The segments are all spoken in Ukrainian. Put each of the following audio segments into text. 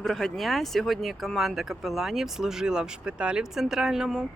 Доброго дня! Сьогодні команда капеланів служила в шпиталі в центральному,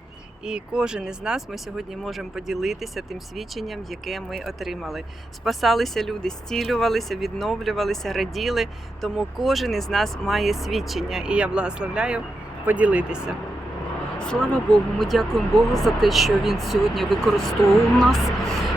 і кожен із нас ми сьогодні можемо поділитися тим свідченням, яке ми отримали. Спасалися люди, стілювалися, відновлювалися, раділи. Тому кожен із нас має свідчення, і я благословляю поділитися. Слава Богу, ми дякуємо Богу за те, що він сьогодні використовував нас,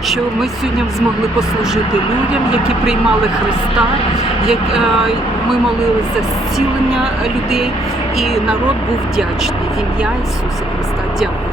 що ми сьогодні змогли послужити людям, які приймали Христа. Як е, ми молилися за зцілення людей, і народ був вдячний в ім'я Ісуса Христа. Дякую.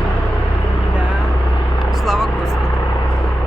Слава Господу.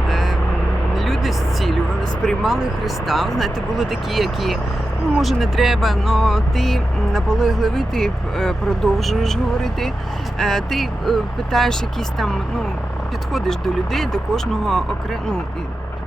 Ем, Люди зцілювали, сприймали Христа. Знаєте, були такі, які ну, може не треба, але ти наполегливий, ти е, продовжуєш говорити. Е, Ти питаєш якісь там, ну, підходиш до людей, до кожного окремо, ну,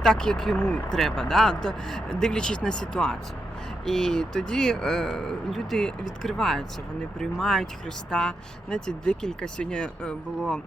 так, як йому треба, да? дивлячись на ситуацію. І тоді е, люди відкриваються, вони приймають Христа. Знаєте, декілька сьогодні е, було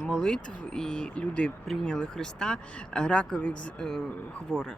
молитв, і люди прийняли Христа ракових е, хворих.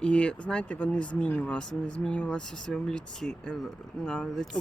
І знаєте, вони змінювалися, вони змінювалися в своєму лиці, е, на лиці,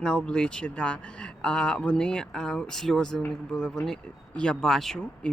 на обличчі. Да. А вони е, сльози у них були. Вони я бачу і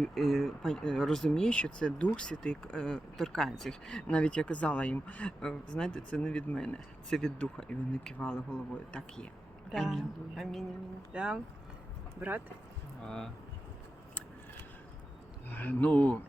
пон- е, розумію, що це Дух Святий е, торкається їх. Навіть я казала їм, знаєте, це не від мене, це від Духа. І вони кивали головою. Так є. Да. Амінь. Амінь. амінь. Да. Брат? А, Ну,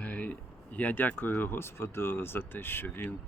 е, я дякую Господу за те, що Він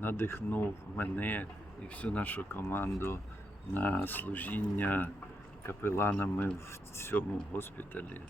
надихнув мене і всю нашу команду на служіння капеланами в цьому госпіталі.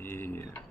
І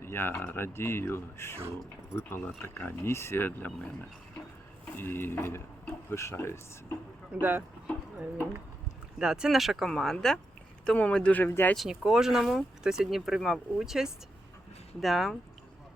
я радію, що випала така місія для мене і пишаюся. Да. Да, це наша команда. Тому ми дуже вдячні кожному, хто сьогодні приймав участь. Да.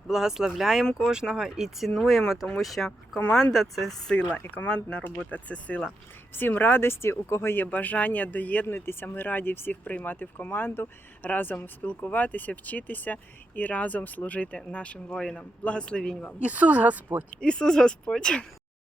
Благословляємо кожного і цінуємо, тому що команда це сила, і командна робота це сила. Всім радості, у кого є бажання доєднуйтеся. Ми раді всіх приймати в команду, разом спілкуватися, вчитися і разом служити нашим воїнам. Благословінь вам. Ісус Господь. Ісус Господь!